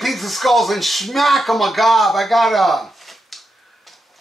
Pizza skulls and smack them a gob. I got uh,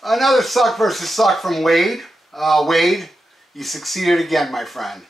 another suck versus suck from Wade. Uh, Wade, you succeeded again, my friend.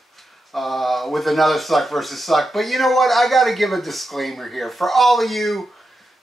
Uh, with another suck versus suck. But you know what? I got to give a disclaimer here. For all of you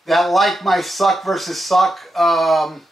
that like my suck versus suck, um,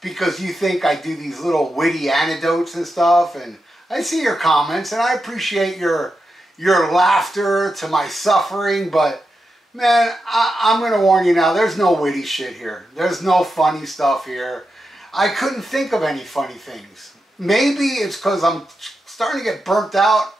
because you think I do these little witty anecdotes and stuff, and I see your comments, and I appreciate your your laughter to my suffering, but man, I, am going to warn you now, there's no witty shit here. There's no funny stuff here. I couldn't think of any funny things. Maybe it's because I'm starting to get burnt out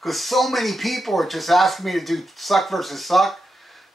because so many people are just asking me to do suck versus suck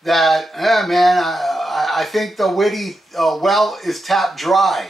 that, eh, man, I, I think the witty uh, well is tapped dry.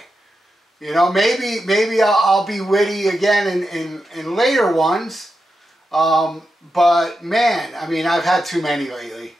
You know, maybe maybe I'll, I'll be witty again in, in, in later ones. Um, but man, I mean, I've had too many lately.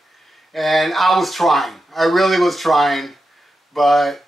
And I was trying. I really was trying. But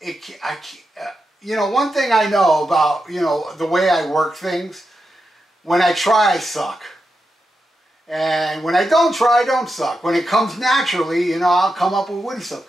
it, I, uh, you know, one thing I know about, you know, the way I work things, when I try, I suck. And when I don't try, I don't suck. When it comes naturally, you know, I'll come up with witty stuff.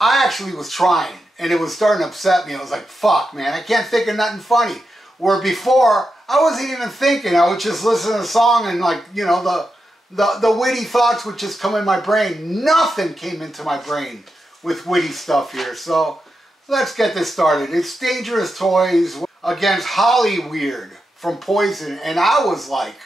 I actually was trying, and it was starting to upset me. I was like, fuck, man, I can't think of nothing funny. Where before, I wasn't even thinking. I would just listen to a song and like, you know, the, the, the witty thoughts would just come in my brain. Nothing came into my brain with witty stuff here. So let's get this started. It's Dangerous Toys against Hollyweird from Poison. And I was like,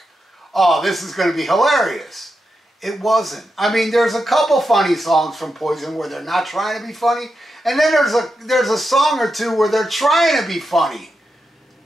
oh, this is going to be hilarious. It wasn't. I mean, there's a couple funny songs from Poison where they're not trying to be funny. And then there's a, there's a song or two where they're trying to be funny.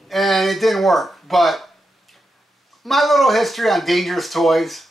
And it didn't work. But my little history on Dangerous Toys,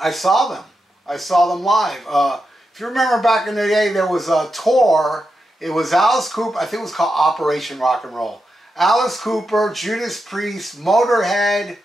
I saw them. I saw them live. Uh, if you remember back in the day, there was a tour. It was Alice Cooper. I think it was called Operation Rock and Roll. Alice Cooper, Judas Priest, Motorhead,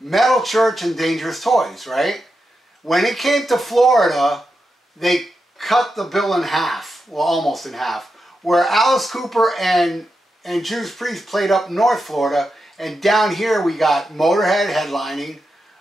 Metal Church, and Dangerous Toys, right? When it came to Florida, they cut the bill in half. Well, almost in half. Where Alice Cooper and, and Judas Priest played up North Florida, and down here we got Motorhead headlining,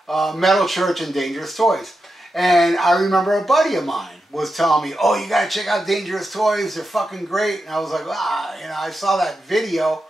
uh, Metal Church, and Dangerous Toys. And I remember a buddy of mine was telling me, oh, you got to check out Dangerous Toys. They're fucking great. And I was like, ah, you know, I saw that video.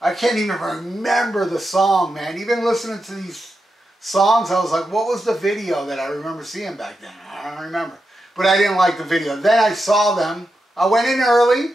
I can't even remember the song, man. Even listening to these songs, I was like, what was the video that I remember seeing back then? I don't remember. But I didn't like the video. Then I saw them. I went in early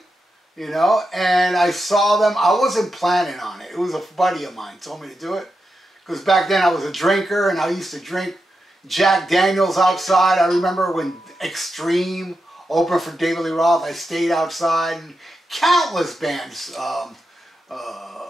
you know, and I saw them. I wasn't planning on it. It was a buddy of mine told me to do it because back then I was a drinker and I used to drink Jack Daniels outside. I remember when Extreme opened for David Lee Roth. I stayed outside and countless bands. Um, uh,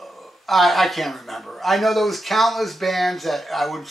I, I can't remember. I know there was countless bands that I would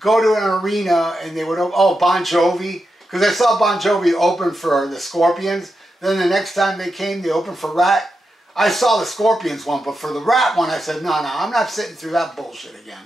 go to an arena and they would oh Bon Jovi because I saw Bon Jovi open for the Scorpions then the next time they came, they opened for Ratt. I saw the Scorpions one, but for the Ratt one, I said, no, no, I'm not sitting through that bullshit again.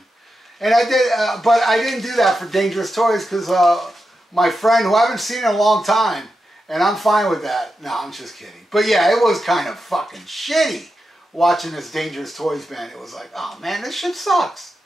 And I did, uh, but I didn't do that for Dangerous Toys because uh, my friend, who I haven't seen in a long time, and I'm fine with that. No, I'm just kidding. But yeah, it was kind of fucking shitty watching this Dangerous Toys band. It was like, oh man, this shit sucks.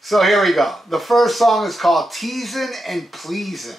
So here we go. The first song is called Teasing and Pleasing.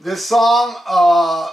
This song, uh,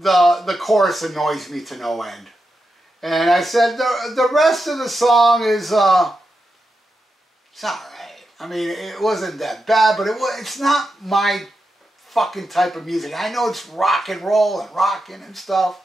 the the chorus annoys me to no end. And I said the the rest of the song is uh, it's all right. I mean, it wasn't that bad, but it was. It's not my fucking type of music. I know it's rock and roll and rocking and stuff,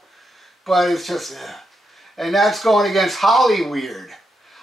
but it's just. Uh, and that's going against Hollyweird.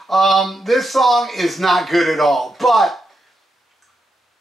Um, this song is not good at all, but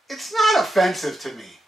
it's not offensive to me.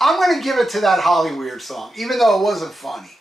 I'm going to give it to that Hollyweird song, even though it wasn't funny.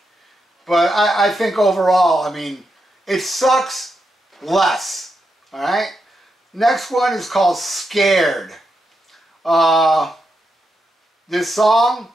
But I, I think overall, I mean, it sucks less. All right? Next one is called Scared. Uh, this song,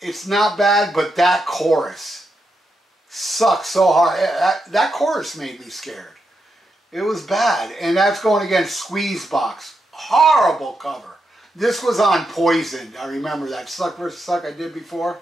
it's not bad, but that chorus sucks so hard. That, that chorus made me scared. It was bad. And that's going against Squeezebox. Horrible cover. This was on Poison. I remember that. Suck versus Suck I did before.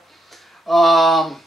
Um,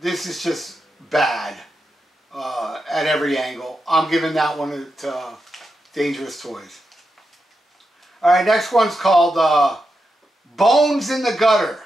this is just bad uh, at every angle. I'm giving that one to uh, Dangerous Toys. All right, next one's called uh, Bones in the Gutter.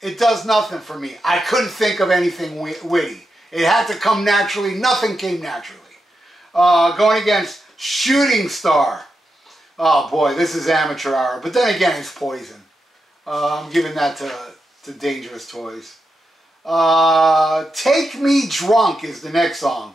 It does nothing for me. I couldn't think of anything witty. It had to come naturally. Nothing came naturally. Uh, going against Shooting Star. Oh boy, this is amateur hour. But then again, it's poison. Uh, I'm giving that to, to Dangerous Toys. Uh, Take Me Drunk is the next song.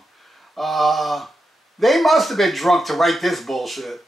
Uh, they must have been drunk to write this bullshit.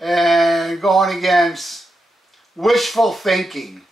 And going against Wishful Thinking.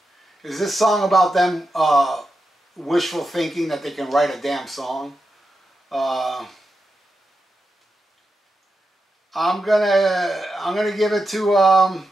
Is this song about them uh, wishful thinking that they can write a damn song? I'm gonna I'm gonna give it to um,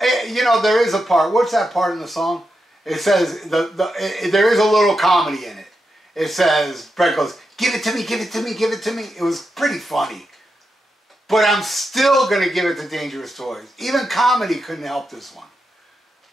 eh, you know there is a part. What's that part in the song? It says the the it, there is a little comedy in it. It says Brett goes, "Give it to me, give it to me, give it to me." It was pretty funny, but I'm still gonna give it to Dangerous Toys. Even comedy couldn't help this one.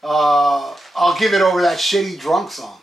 Uh, I'll give it over that shitty drunk song.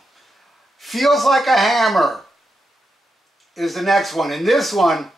Feels like a hammer is the next one, and this one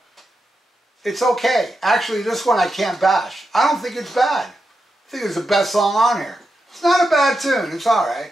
it's okay. Actually, this one I can't bash. I don't think it's bad. I think it's the best song on here. It's not a bad tune. It's all right.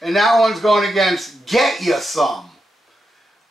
And that one's going against Get You Some.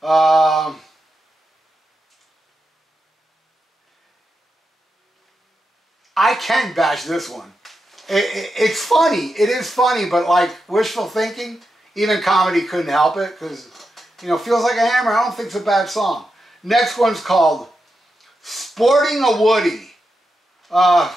Um, I can bash this one. It, it, it's funny. It is funny, but like wishful thinking, even comedy couldn't help it because, you know, feels like a hammer. I don't think it's a bad song. Next one's called Sporting a Woody. Uh,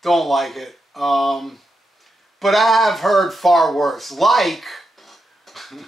don't like it. Um, but I have heard far worse. Like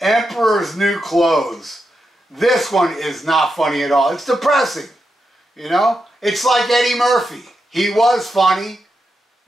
Emperor's New Clothes. This one is not funny at all. It's depressing. You know? It's like Eddie Murphy. He was funny,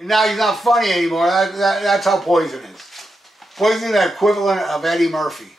and now he's not funny anymore. That, that, that's how Poison is. Poison is the equivalent of Eddie Murphy.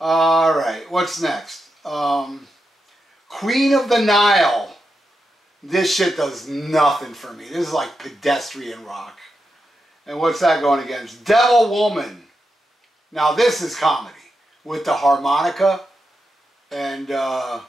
All right, what's next? Um, Queen of the Nile. This shit does nothing for me. This is like pedestrian rock. And what's that going against? Devil Woman. Now this is comedy with the harmonica and uh,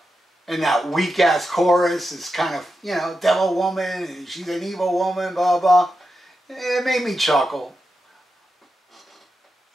and that weak ass chorus is kind of you know devil woman and she's an evil woman blah blah. It made me chuckle.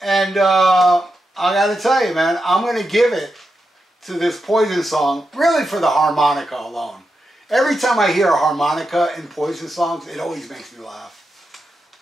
And uh, I got to tell you, man, I'm gonna give it to this Poison song, really for the harmonica alone. Every time I hear a harmonica in Poison songs, it always makes me laugh.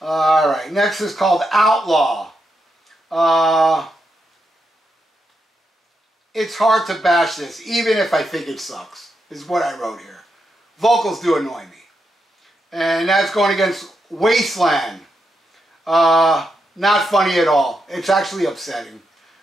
All right, next is called Outlaw. Uh, it's hard to bash this, even if I think it sucks, is what I wrote here. Vocals do annoy me. And that's going against Wasteland. Uh, not funny at all. It's actually upsetting.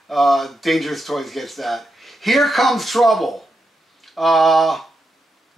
Uh, Dangerous Toys gets that. Here Comes Trouble. Uh,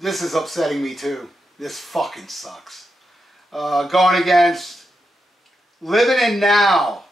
this is upsetting me too. This fucking sucks. Uh, going against Living in Now.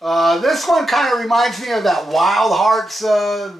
Uh, this one kind of reminds me of that Wild Hearts uh,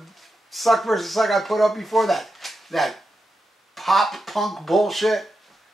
Suck versus Suck I put up before. That, that pop punk bullshit.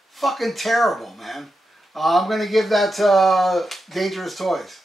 Fucking terrible, man. Uh, I'm going to give that to uh, Dangerous Toys.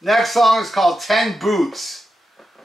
Next song is called 10 Boots.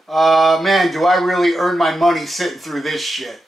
Uh, man, do I really earn my money sitting through this shit.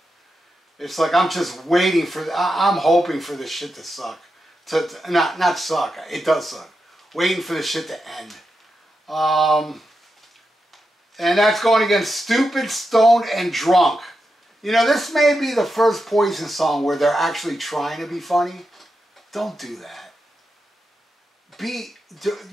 It's like I'm just waiting for, I'm hoping for this shit to suck. To, to, not, not suck, it does suck. Waiting for this shit to end. Um, and that's going against Stupid, Stoned, and Drunk. You know, this may be the first Poison song where they're actually trying to be funny. Don't do that be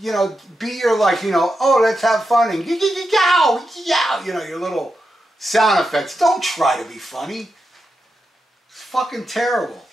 you know be your like you know oh let's have fun and yow yow you know your little sound effects. Don't try to be funny. It's fucking terrible.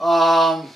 Um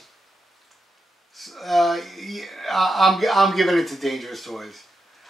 uh, I'm, I'm giving it to dangerous toys.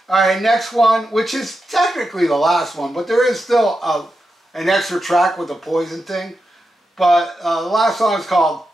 All right next one which is technically the last one but there is still a, an extra track with the poison thing. But uh, the last song is called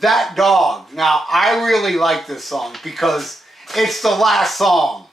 that Dog. Now, I really like this song because it's the last song.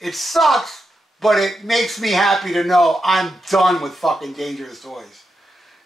It sucks, but it makes me happy to know I'm done with fucking Dangerous Toys.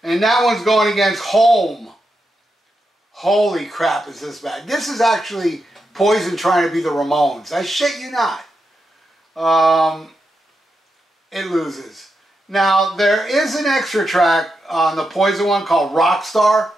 And that one's going against Home. Holy crap, is this bad. This is actually Poison trying to be the Ramones. I shit you not. Um, it loses. Now, there is an extra track on the Poison one called Rockstar.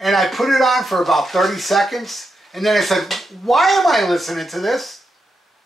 And I put it on for about 30 seconds. And then I said, why am I listening to this?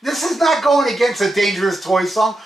This is not going against a Dangerous Toy song.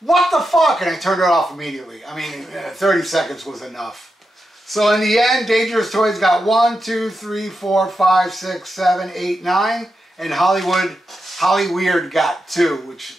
What the fuck? And I turned it off immediately. I mean, uh, 30 seconds was enough. So in the end, Dangerous Toys got one, two, three, four, five, six, seven, eight, nine, and Hollywood, Hollyweird got two, which,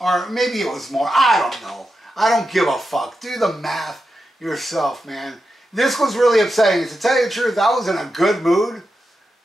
or maybe it was more. I don't know. I don't give a fuck. Do the math yourself, man. This was really upsetting. To tell you the truth, I was in a good mood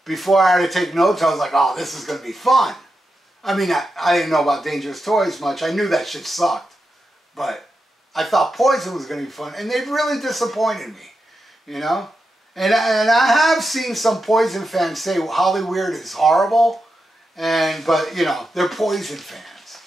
before I had to take notes. I was like, oh, this is going to be fun. I mean, I, I didn't know about Dangerous Toys much. I knew that shit sucked. But I thought Poison was going to be fun. And they've really disappointed me, you know? And, and I have seen some Poison fans say Hollyweird is horrible. And, but, you know, they're Poison fans.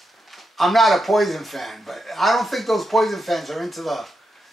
I'm not a Poison fan, but I don't think those Poison fans are into the,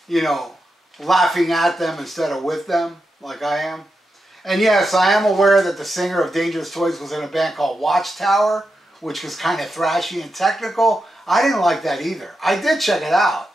you know, laughing at them instead of with them like I am. And yes, I am aware that the singer of Dangerous Toys was in a band called Watchtower, which was kind of thrashy and technical. I didn't like that either. I did check it out.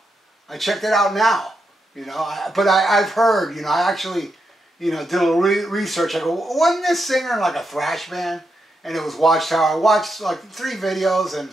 I checked it out now, you know. I, but I, I've heard, you know, I actually, you know, did a little re research. I go, wasn't this singer in like a thrash band? And it was Watchtower. I watched like three videos and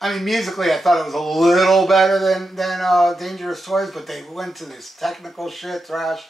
I mean, musically, I thought it was a little better than than uh, Dangerous Toys, but they went to this technical shit, thrash,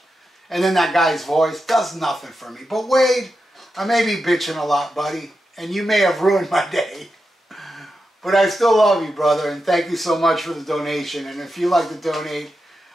and then that guy's voice does nothing for me. But Wade, I may be bitching a lot, buddy, and you may have ruined my day. But I still love you, brother, and thank you so much for the donation. And if you like to donate,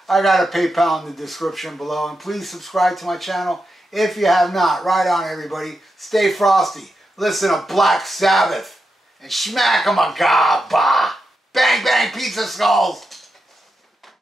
I got a PayPal in the description below. And please subscribe to my channel if you have not. Right on, everybody. Stay frosty. Listen to Black Sabbath and smack smack 'em a gaba. Bang, bang, pizza skulls.